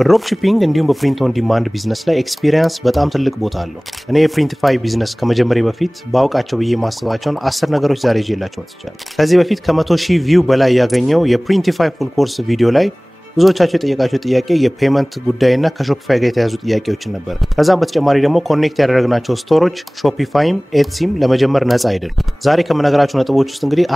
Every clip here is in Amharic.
በ drop shipping እንዲሁም በ print on demand business ላይ experience በጣም ትልቅ ቦታ አለው። እኔ የ Printify business ከመጀመሪያ በፊት ባውቃቸው ብዬ የማስባቸውን አስር ነገሮች ዛሬ ይዤላቸው መጥቻለሁ። ከዚህ በፊት ከመቶ ሺህ view በላይ ያገኘው የ Printify full course ቪዲዮ ላይ ብዙዎቻቸው የጠየቃቸው ጥያቄ የ payment ጉዳይና ከ Shopify ጋር የተያዙ ጥያቄዎችን ነበር። ከዛም በተጨማሪ ደግሞ connect ያደረግናቸው store ኦች Shopify ም Etsy ም ለመጀመር ነፃ አይደሉም። ዛሬ ከምነገራቸው ነጥቦች ውስጥ እንግዲህ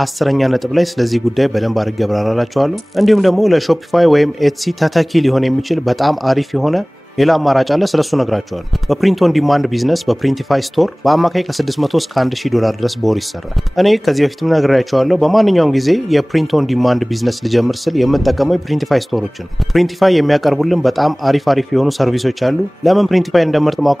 አስረኛ ነጥብ ላይ ስለዚህ ጉዳይ በደንብ አድርጌ ያብራራላችኋለሁ። እንዲሁም ደግሞ ለ Shopify ወይም Etsy ተተኪ ሊሆን የሚችል በጣም አሪፍ የሆነ ሌላ አማራጭ አለ። ስለሱ ነግራቸዋለሁ። በ print on demand business በ Printify store በአማካይ ከ600 እስከ 1000 ዶላር ድረስ በወር ይሰራል። እኔ ከዚህ በፊትም ነግራቸዋለሁ። በማንኛውም ጊዜ የ print on demand business ልጀምር ስል የምጠቀመው የ Printify store ኦችን Printify የሚያቀርቡልን በጣም አሪፍ አሪፍ የሆኑ service ኦች አሉ። ለምን Printify እንደምመርጥ ማወቅ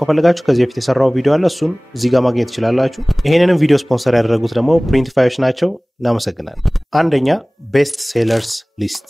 ከፈለጋችሁ ከዚህ በፊት የሰራው ቪዲዮ አለ። እሱን እዚህ ጋር ማግኘት ትችላላችሁ። ይህንንም ቪዲዮ ስፖንሰር ያደረጉት ደግሞ Printify ኦች ናቸው። እናመሰግናለን። አንደኛ best sellers list።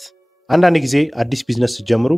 አንዳንድ ጊዜ አዲስ ቢዝነስ ስትጀምሩ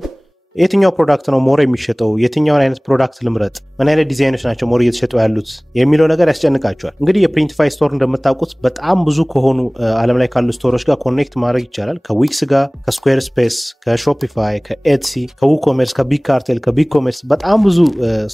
የትኛው product ነው more የሚሸጠው? የትኛውን አይነት product ልምረጥ? ምን አይነት ዲዛይኖች ናቸው more እየተሸጡ ያሉት የሚለው ነገር ያስጨንቃቸዋል። እንግዲህ የ Printify store እንደምታውቁት በጣም ብዙ ከሆኑ ዓለም ላይ ካሉ store ኦች ጋር connect ማድረግ ይቻላል። ከ Wix ጋር፣ ከስኩዌር ስፔስ፣ ከሾፒፋይ፣ ከኤትሲ፣ ከውኮሜርስ፣ ከቢግ ካርቴል፣ ከቢግ ኮሜርስ በጣም ብዙ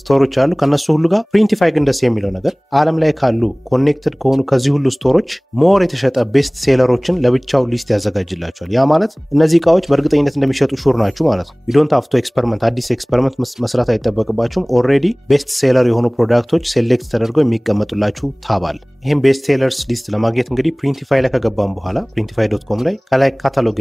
store ኦች አሉ። ከነሱ ሁሉ ጋር Printify ግን ደስ የሚለው ነገር ዓለም ላይ ካሉ connected ከሆኑ ከዚህ ሁሉ store ኦች more የተሸጠ best seller ኦችን ለብቻው list ያዘጋጅላቸዋል። ያ ማለት እነዚህ እቃዎች በእርግጠኝነት እንደሚሸጡ sure ናችሁ ማለት ነው። have to experiment አዲስ experiment መስራት አይጠበቅባችሁም። already best seller የሆኑ product ኦች select ተደርገው የሚቀመጡላችሁ አለ። ይህም best sellers list ለማግኘት እንግዲህ Printify ላይ ከገባም በኋላ Printify dot com ላይ ከላይ ካታሎግ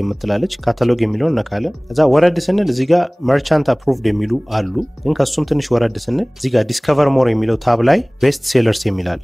የምትላለች ካታሎግ የሚለውን ነካለን። ከዛ ወረድ ስንል እዚህ ጋር merchant approved የሚሉ አሉ። ግን ከሱም ትንሽ ወረድ ስንል እዚህ ጋር discover more የሚለው tab ላይ best sellers የሚላል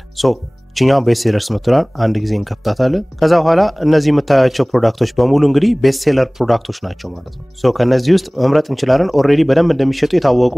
so ችኛውን best ምትሏን አንድ ጊዜ እንከፍታታለን። ከዛ በኋላ እነዚህ የምታያቸው product ኦች በሙሉ እንግዲህ best seller product ኦች ናቸው ማለት ነው። so ከእነዚህ ውስጥ መምረጥ እንችላለን። already በደንብ እንደሚሸጡ የታወቁ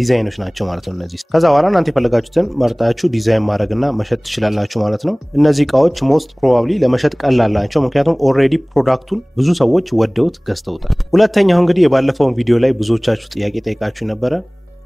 ዲዛይኖች ናቸው ማለት ነው እነዚህ። ከዛ በኋላ እናንተ የፈለጋችሁትን መርጣችሁ ዲዛይን ማድረግና መሸጥ ትችላላችሁ ማለት ነው። እነዚህ እቃዎች most probably ለመሸጥ ቀላል ናቸው፣ ምክንያቱም already product ኡን ብዙ ሰዎች ወደውት ገዝተውታል። ሁለተኛው እንግዲህ የባለፈውን ቪዲዮ ላይ ብዙዎቻችሁ ጥያቄ ጠይቃችሁ ነበረ፣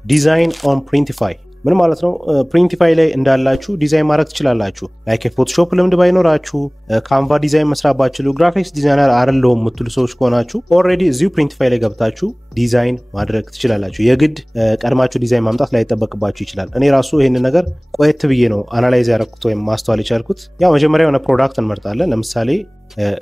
design on Printify ምን ማለት ነው? Printify ላይ እንዳላችሁ ዲዛይን ማድረግ ትችላላችሁ። like የ Photoshop ልምድ ባይኖራችሁ፣ Canva ዲዛይን መስራት ባትችሉ፣ graphics designer አይደለሁም የምትሉ ሰዎች ከሆናችሁ already እዚሁ Printify ላይ ገብታችሁ ዲዛይን ማድረግ ትችላላችሁ። የግድ ቀድማችሁ ዲዛይን ማምጣት ላይጠበቅባችሁ ይችላል። እኔ ራሱ ይህንን ነገር ቆየት ብዬ ነው analyze ያደረኩት ወይም ማስተዋል የቻልኩት። ያው መጀመሪያ የሆነ product እንመርጣለን። ለምሳሌ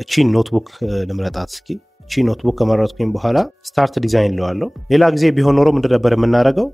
እቺን notebook ልምረጣት እስኪ ቺ notebook ከመረጥኩኝ በኋላ start design እለዋለሁ። ሌላ ጊዜ ቢሆን ኖሮ ምንድን የምናደርገው?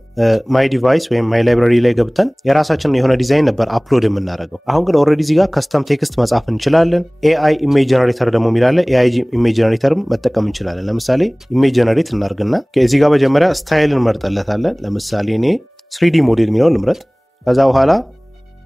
my device ወይም my library ላይ ገብተን የራሳችንን የሆነ ዲዛይን ነበር upload የምናደርገው። አሁን ግን already እዚህ ጋር custom text መጻፍ እንችላለን። AI image generator ደግሞ የሚላለ AI image generator ም መጠቀም እንችላለን። ለምሳሌ image generate እናርግና እዚህ ጋር መጀመሪያ style እንመርጠለታለን። ለምሳሌ እኔ ስሪዲ ሞዴል የሚለውን ልምረጥ። ከዛ በኋላ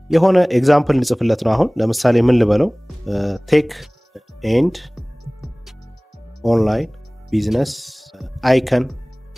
የሆነ example እንጽፍለት ነው። አሁን ለምሳሌ ምን ልበለው tech and online business icon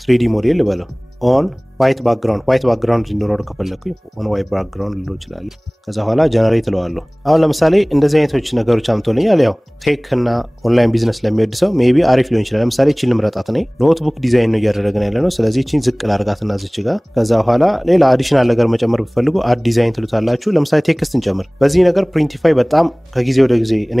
3D model ልበለው on white background white background እንዲኖረው ከፈለግኩኝ on white background ልሎ ይችላል። ከዛ በኋላ generate እለዋለሁ። አሁን ለምሳሌ እንደዚህ አይነቶች ነገሮች አምጥቶልኛል። ያው tech እና online business ለሚወድ ሰው maybe አሪፍ ሊሆን ይችላል። ለምሳሌ ቺን ልምረጣት እኔ notebook ዲዛይን ነው እያደረግን ያለ ነው። ስለዚህ ቺን ዝቅ ላርጋትና ዝች ጋር ከዛ በኋላ ሌላ additional ነገር መጨመር ብፈልጉ add design ትሉታላችሁ። ለምሳሌ text እንጨምር። በዚህ ነገር Printify በጣም ከጊዜ ወደ ጊዜ እኔ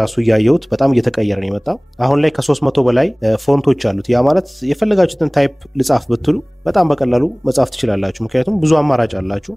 ራሱ እያየሁት በጣም እየተቀየረ ነው የመጣው። አሁን ላይ ከ300 በላይ font ኦች አሉት። ያ ማለት የፈለጋችሁትን type ልጻፍ ብትሉ በጣም በቀላሉ መጻፍ ትችላላችሁ። ምክንያቱም ብዙ አማራጭ አላችሁ።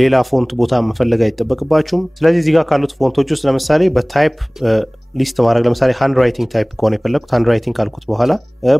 ሌላ font ቦታ መፈለግ አይጠበቅባችሁም። ስለዚህ እዚህ ጋር ካሉት font ኦች ውስጥ ለምሳሌ በ type list ማድረግ ለምሳሌ handwriting type ከሆነ የፈለግኩት handwriting ካልኩት በኋላ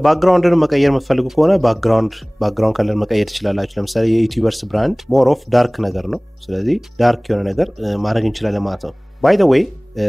background ን መቀየር የምትፈልጉ ከሆነ background background color መቀየር ትችላላችሁ። ለምሳሌ የ Etubers brand more of dark ነገር ነው። ስለዚህ dark የሆነ ነገር ማድረግ እንችላለን ማለት ነው። by the way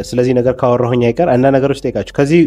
ስለዚህ ነገር ካወራሁኝ አይቀር አንዳንድ ነገሮች ጠይቃችሁ ከዚህ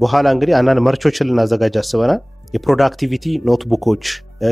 በኋላ እንግዲህ አንዳንድ merch ኦችን ልናዘጋጅ አስበናል። የ productivity notebook ኦች፣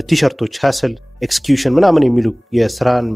ቲሸርቶች፣ hustle execution ምናምን የሚሉ የስራን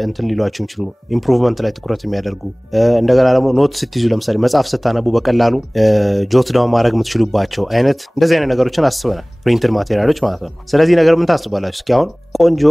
እንትን ሊሏቸው የሚችሉ improvement ላይ ትኩረት የሚያደርጉ እንደገና ደግሞ note ስትይዙ ለምሳሌ መጽሐፍ ስታነቡ በቀላሉ jot down ማድረግ የምትችሉባቸው አይነት እንደዚህ አይነት ነገሮችን አስበናል። printed material ኦች ማለት ነው። ስለዚህ ነገር ምን ታስባላችሁ? እስኪ አሁን ቆንጆ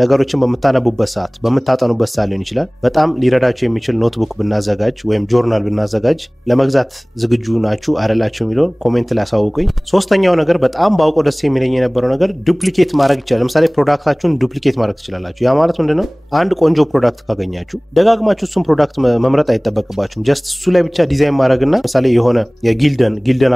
ነገሮችን በምታነቡበት ሰዓት በምታጠኑበት ሰዓት ሊሆን ይችላል። በጣም ሊረዳቸው የሚችል notebook ብናዘጋጅ ወይም ጆርናል ብናዘጋጅ ለመግዛት ዝግጁ ናችሁ አይደላችሁ የሚለውን comment ላይ አሳውቁኝ። ሶስተኛው ነገር በጣም ባውቀው ደስ የሚለኝ የነበረው ነገር duplicate ማድረግ ይችላል። ለምሳሌ product አችሁን duplicate ማድረግ ትችላላችሁ። ያ ማለት ምንድነው? አንድ ቆንጆ product ካገኛችሁ ደጋግማችሁ እሱን product መምረጥ አይጠበቅባችሁም። just እሱ ላይ ብቻ ዲዛይን ማድረግና ለምሳሌ የሆነ የ Gildan Gildan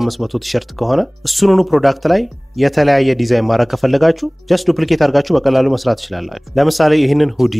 500 ቲሸርት ከሆነ እሱኑ product ላይ የተለያየ ዲዛይን ማድረግ ከፈለጋችሁ just duplicate አድርጋችሁ በቀላሉ መስራት ትችላላችሁ። ለምሳሌ ይህንን hoodie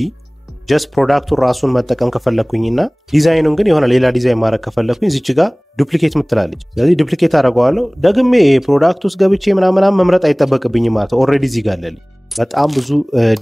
just product ኡን ራሱን መጠቀም ከፈለግኩኝና ዲዛይኑን ግን የሆነ ሌላ ዲዛይን ማድረግ ከፈለግኩኝ እዚች ጋር duplicate ምትል አለች። ስለዚህ duplicate አደርገዋለሁ። ደግሜ product ውስጥ ገብቼ ምናምን መምረጥ አይጠበቅብኝም ማለት already እዚህ ጋር አለልኝ። በጣም ብዙ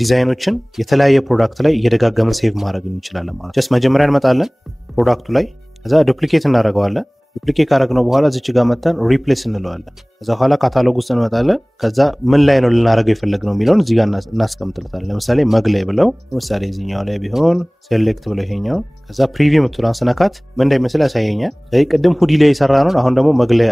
ዲዛይኖችን የተለያየ product ላይ እየደጋገምን save ማድረግ እንችላለን ማለት just መጀመሪያ እንመጣለን product ኡ ላይ ከዛ duplicate እናደርገዋለን። duplicate ካደረግነው በኋላ እዚች ጋር መተን replace እንለዋለን። ከዛ በኋላ ካታሎግ ውስጥ እንመጣለን። ከዛ ምን ላይ ነው ልናደርገው የፈለግነው የሚለውን እዚህ ጋር እናስቀምጥለታለን። ለምሳሌ mug ላይ ብለው ለምሳሌ እዚኛው ላይ ቢሆን select ብለው ይሄኛው ከዛ preview የምትሏን ስነካት ምን እንደሚመስል ያሳየኛል። ቅድም hoodie ላይ የሰራነው፣ አሁን ደግሞ mug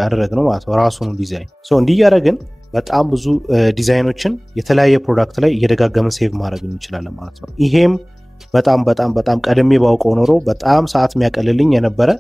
ላይ አደረግነው ማለት ነው ራሱኑ ዲዛይን እንዲህ እያደረግን በጣም ብዙ ዲዛይኖችን የተለያየ product ላይ እየደጋገምን save ማድረግ እንችላለን ማለት ነው። ይሄም በጣም በጣም በጣም ቀድሜ ባውቀው ኖሮ በጣም ሰዓት የሚያቀልልኝ የነበረ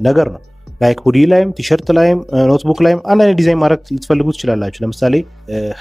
ነገር ነው። like hoodie ላይም ቲሸርት ላይም notebook ላይም አንድ አንድ ዲዛይን ማድረግ ልትፈልጉ ትችላላችሁ። ለምሳሌ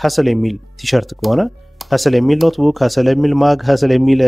hustle የሚል ቲሸርት ከሆነ hustle የሚል notebook፣ hustle የሚል mug፣ hustle የሚል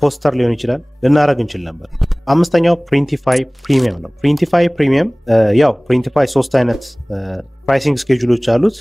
ፖስተር ሊሆን ይችላል ልናደርግ እንችል ነበር። አምስተኛው Printify Premium ነው። Printify Premium ያው Printify ሶስት አይነት pricing schedule ኦች አሉት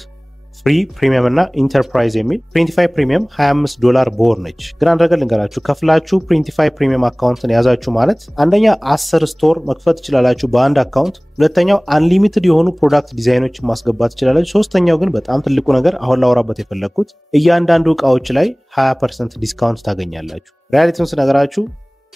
free premium እና ኢንተርፕራይዝ የሚል Printify Premium 25 ዶላር በወር ነች። ግን አንድ ነገር ልንገራችሁ፣ ከፍላችሁ Printify Premium account ን ያዛችሁ ማለት አንደኛ አስር store መክፈት ትችላላችሁ በአንድ account። ሁለተኛው unlimited የሆኑ product ዲዛይኖችን ማስገባት ትችላላችሁ። ሶስተኛው ግን በጣም ትልቁ ነገር አሁን ላወራበት የፈለግኩት እያንዳንዱ እቃዎች ላይ 20 ፐርሰንት discount ታገኛላችሁ። reality ውን ስነግራችሁ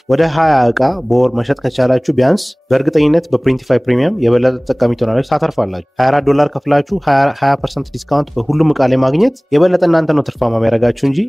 ወደ 20 እቃ በወር መሸጥ ከቻላችሁ ቢያንስ በእርግጠኝነት በ Printify Premium የበለጠ ተጠቃሚ ትሆናላችሁ፣ ታተርፋላችሁ። 24 ዶላር ከፍላችሁ 20 ፐርሰንት discount በሁሉም እቃ ላይ ማግኘት የበለጠ እናንተ ነው ትርፋማ የሚያደርጋችሁ እንጂ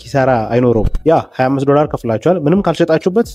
ኪሳራ አይኖረውም። ያ 25 ዶላር ከፍላችኋል። ምንም ካልሸጣችሁበት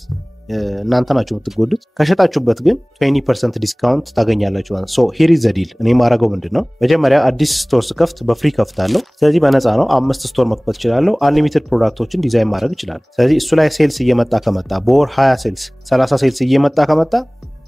እናንተ ናችሁ የምትጎዱት። ከሸጣችሁበት ግን 20 ፐርሰንት discount ታገኛላችሁ። so here is እኔ ማድረገው ምንድን ነው መጀመሪያ አዲስ store ስከፍት በ free እከፍታለሁ። ስለዚህ በነፃ ነው። አምስት store መክፈት እችላለሁ። unlimited product ኦችን ዲዛይን ማድረግ እችላለሁ። ስለዚህ እሱ ላይ sales እየመጣ ከመጣ በወር 20 sales 30 sales እየመጣ ከመጣ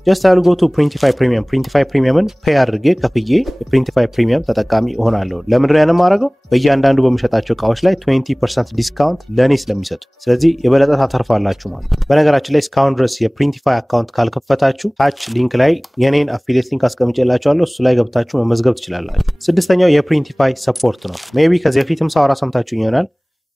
just I'll go to Printify Premium Printify Premium ን pay አድርጌ ከፍዬ የ Printify Premium ተጠቃሚ እሆናለሁ። ለምንድን ያንን ማድረገው በእያንዳንዱ በሚሸጣቸው እቃዎች ላይ 20 ፐርሰንት discount ለእኔ ስለሚሰጡ፣ ስለዚህ የበለጠ ታተርፋላችሁ ማለት ነው። በነገራችን ላይ እስካሁን ድረስ የ Printify account ካልከፈታችሁ ታች link ላይ የኔን affiliate link አስቀምጬላችኋለሁ። እሱ ላይ ገብታችሁ መመዝገብ ትችላላችሁ። ስድስተኛው የ Printify support ነው። maybe ከዚህ በፊትም ሳወራ ሰምታችሁኝ ይሆናል።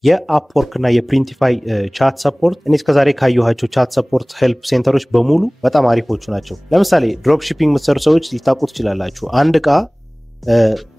የ Upwork እና የ Printify chat support እኔ እስከዛሬ ካየኋቸው chat support help center ኦች በሙሉ በጣም አሪፎቹ ናቸው። ለምሳሌ drop shipping የምትሰሩ ሰዎች ልታውቁ ትችላላችሁ። አንድ እቃ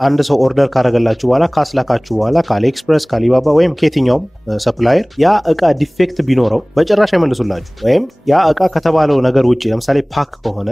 አንድ ሰው order ካደረገላችሁ በኋላ ካስላካችሁ በኋላ ከ AliExpress ከ Alibaba ወይም ከየትኛውም supplier ያ እቃ defect ቢኖረው በጭራሽ አይመልሱላችሁ። ወይም ያ እቃ ከተባለው ነገር ውጭ ለምሳሌ pack ከሆነ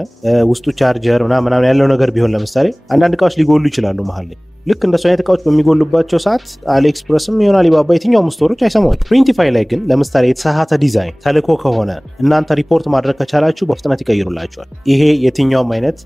ውስጡ ቻርጀር ምናምን ያለው ነገር ቢሆን ለምሳሌ አንዳንድ እቃዎች ሊጎሉ ይችላሉ መሀል ላይ ልክ እንደሱ አይነት እቃዎች በሚጎሉባቸው ሰዓት AliExpress ም የሆነ አሊባባ የትኛውም store ኦች አይሰሟቸው። Printify ላይ ግን ለምሳሌ የተሳሳተ ዲዛይን ተልኮ ከሆነ እናንተ ሪፖርት ማድረግ ከቻላችሁ በፍጥነት ይቀይሩላቸዋል። ይሄ የትኛውም አይነት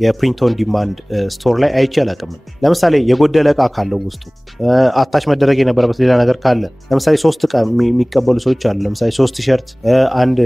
የ print on demand store ላይ አይቼ አላውቅም። ለምሳሌ የጎደለ እቃ ካለው ውስጡ attach መደረግ የነበረበት ሌላ ነገር ካለ ለምሳሌ ሶስት እቃ የሚቀበሉ ሰዎች አሉ። ለምሳሌ ሶስት ቲሸርት፣ አንድ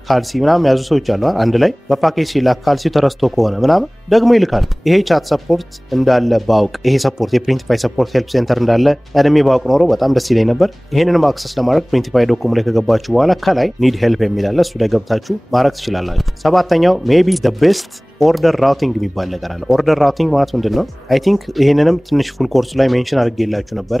ካልሲ ምናምን ያዙ ሰዎች አሉ። አንድ ላይ በፓኬጅ ሲላክ ካልሲው ተረስቶ ከሆነ ምናምን ደግሞ ይልካል። ይሄ chat support እንዳለ ባውቅ ይሄ support የ Printify support help center እንዳለ ቀድሜ ባውቅ ኖሮ በጣም ደስ ይለኝ ነበር። ይህንንም access ለማድረግ Printify dot com ላይ ከገባችሁ በኋላ ከላይ need help የሚል አለ እሱ ላይ ገብታችሁ ማድረግ ትችላላችሁ። ሰባተኛው maybe best order routing የሚባል ነገር አለ። order routing ማለት ምንድን ነው? I think ይህንንም ትንሽ full course ኡ ላይ mention አድርጌላችሁ ነበረ።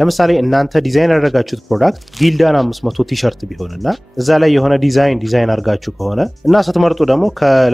ለምሳሌ እናንተ ዲዛይን ያደረጋችሁት product Gildan 500 ቲሸርት ቢሆን እና እዛ ላይ የሆነ ዲዛይን ዲዛይን አድርጋችሁ ከሆነ እና ስትመርጡ ደግሞ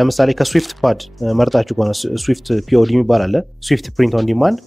ለምሳሌ ከ Swift POD መርጣችሁ ከሆነ Swift POD የሚባል አለ፣ Swift print on demand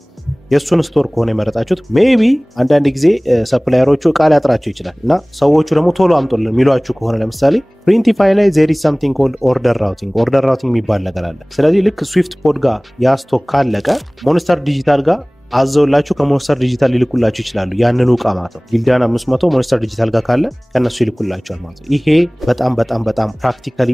የእሱን store ከሆነ የመረጣችሁት maybe አንዳንድ ጊዜ supplier ኦቹ እቃ ሊያጥራቸው ይችላል እና ሰዎቹ ደግሞ ቶሎ አምጡልን የሚሏችሁ ከሆነ ለምሳሌ Printify ላይ there is something called order routing order routing የሚባል ነገር አለ። ስለዚህ ልክ Swift POD ጋር ያ stock ካለቀ Monster Digital ጋር አዘውላችሁ ከ Monster Digital ሊልኩላችሁ ይችላሉ። ያንኑ እቃ ማለት ነው። Gildan 500 Monster Digital ጋር ካለ ከነሱ ይልኩላችኋል ማለት ነው። ይሄ በጣም በጣም በጣም practically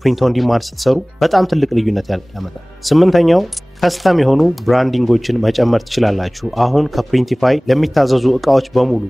print on demand ስትሰሩ በጣም ትልቅ ልዩነት ያመጣል። ስምንተኛው custom የሆኑ branding ኦችን መጨመር ትችላላችሁ። አሁን ከ Printify ለሚታዘዙ እቃዎች በሙሉ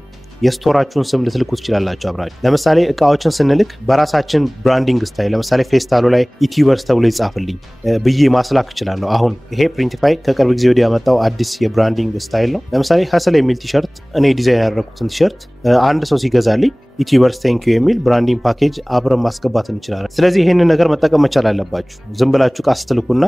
የ store አችሁን ስም ልትልኩ ትችላላችሁ አብራችሁ። ለምሳሌ እቃዎችን ስንልክ በራሳችን branding style ለምሳሌ ፌስታሉ ላይ Etubers ተብሎ ይጻፍልኝ ብዬ ማስላክ እችላለሁ። አሁን ይሄ Printify ከቅርብ ጊዜ ወዲህ ያመጣው አዲስ የ branding style ነው። ለምሳሌ hustle የሚል ቲሸርት እኔ ዲዛይን ያደረግኩትን ቲሸርት አንድ ሰው ሲገዛልኝ Etubers thank you የሚል branding package አብረን ማስገባት እንችላለን። ስለዚህ ይህንን ነገር መጠቀም መቻል አለባችሁ። ዝም ብላችሁ እቃ ስትልኩና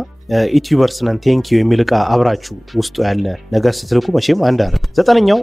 Etubers ነን thank you የሚል እቃ አብራችሁ ውስጡ ያለ ነገር ስትልኩ መቼም አንድ አረ ዘጠነኛው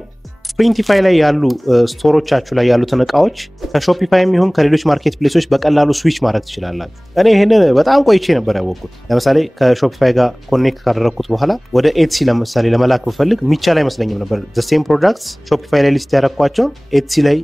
Printify ላይ ያሉ store ኦቻችሁ ላይ ያሉትን እቃዎች ከ Shopify የሚሆን ከሌሎች marketplace ኦች በቀላሉ ስዊች ማድረግ ትችላላችሁ። እኔ ይህንን በጣም ቆይቼ ነበር ያወቅኩት። ለምሳሌ ከ Shopify ጋር connect ካደረግኩት በኋላ ወደ Etsy ለምሳሌ ለመላክ ብፈልግ የሚቻል አይመስለኝም ነበር። the same products Shopify ላይ list ያደረግኳቸውን Etsy ላይ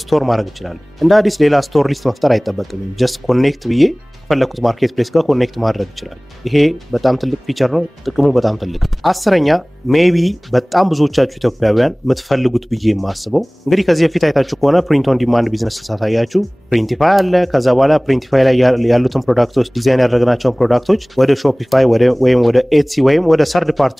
store ማድረግ እችላለሁ። እንደ አዲስ ሌላ store list መፍጠር አይጠበቅም። just connect ብዬ ፈለግኩት marketplace ጋር connect ማድረግ ይችላል። ይሄ በጣም ትልቅ feature ነው። ጥቅሙ በጣም ትልቅ። አስረኛ maybe በጣም ብዙዎቻችሁ ኢትዮጵያውያን የምትፈልጉት ብዬ የማስበው እንግዲህ ከዚህ በፊት አይታችሁ ከሆነ print on demand business ሳሳያችሁ Printify አለ። ከዛ በኋላ Printify ላይ ያሉትን product ኦች design ያደረግናቸውን product ኦች ወደ Shopify ወይም ወደ Etsy ወይም ወደ third party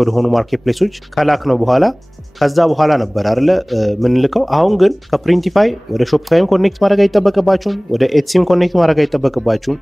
ወደሆኑ marketplace ኦች ከላክ ነው በኋላ ከዛ በኋላ ነበር አለ ምንልከው። አሁን ግን ከ Printify ወደ Shopify ም connect ማድረግ አይጠበቅባችሁም፣ ወደ Etsy ም connect ማድረግ አይጠበቅባችሁም።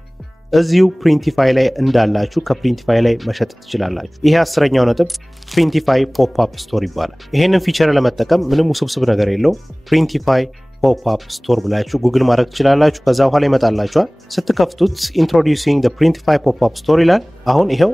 እዚሁ Printify ላይ እንዳላችሁ ከ Printify ላይ መሸጥ ትችላላችሁ። ይሄ አስረኛው ነጥብ Printify pop-up store ይባላል። ይሄንን feature ለመጠቀም ምንም ውስብስብ ነገር የለው። Printify pop-up store ብላችሁ ጉግል ማድረግ ትችላላችሁ። ከዛ በኋላ ይመጣላችኋል። ስትከፍቱት introducing Printify pop-up store ይላል። አሁን ይኸው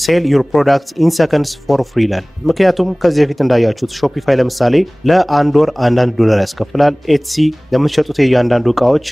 sell your product in seconds for free ይላል። ምክንያቱም ከዚህ በፊት እንዳያችሁት Shopify ለምሳሌ ለአንድ ወር አንዳንድ ዶላር ያስከፍላል። Etsy ለምትሸጡት የእያንዳንዱ እቃዎች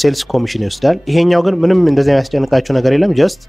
sales commission ይወስዳል። ይሄኛው ግን ምንም እንደዚህ የሚያስጨንቃቸው ነገር የለም። just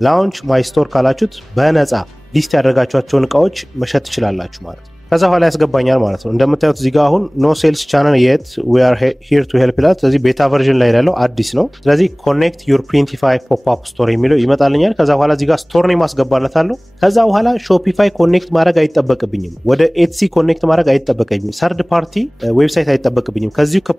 launch my store ካላችሁት በነፃ list ያደረጋችኋቸውን እቃዎች መሸጥ ትችላላችሁ ማለት ነው። ከዛ በኋላ ያስገባኛል ማለት ነው። እንደምታዩት እዚጋ አሁን no sales channel yet we are here to help ይላል። ስለዚህ beta version ላይ ያለው አዲስ ነው። ስለዚህ connect your Printify pop-up store የሚለው ይመጣልኛል። ከዛ በኋላ እዚጋ store name አስገባለታለሁ። ከዛ በኋላ Shopify connect ማድረግ አይጠበቅብኝም። ወደ Etsy connect ማድረግ አይጠበቅብኝም። third party website አይጠበቅብኝም። ከዚሁ ከ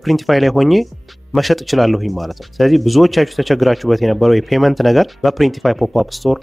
Printify ላይ ሆኜ መሸጥ እችላለሁኝ ማለት ነው። ስለዚህ ብዙዎቻችሁ ተቸግራችሁበት የነበረው የ payment ነገር በ Printify pop-up store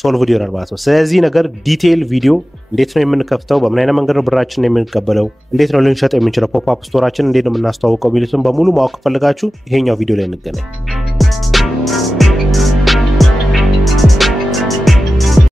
solved ይሆናል ማለት ነው። ስለዚህ ነገር detail ቪዲዮ እንዴት ነው የምንከፍተው፣ በምን አይነት መንገድ ነው ብራችንን የምንቀበለው፣ እንዴት ነው ልንሸጥ የምንችለው፣ pop-up store ኣችን እንዴት ነው የምናስተዋውቀው የሚሉትን በሙሉ ማወቅ ከፈለጋችሁ ይሄኛው ቪዲዮ ላይ እንገናኝ።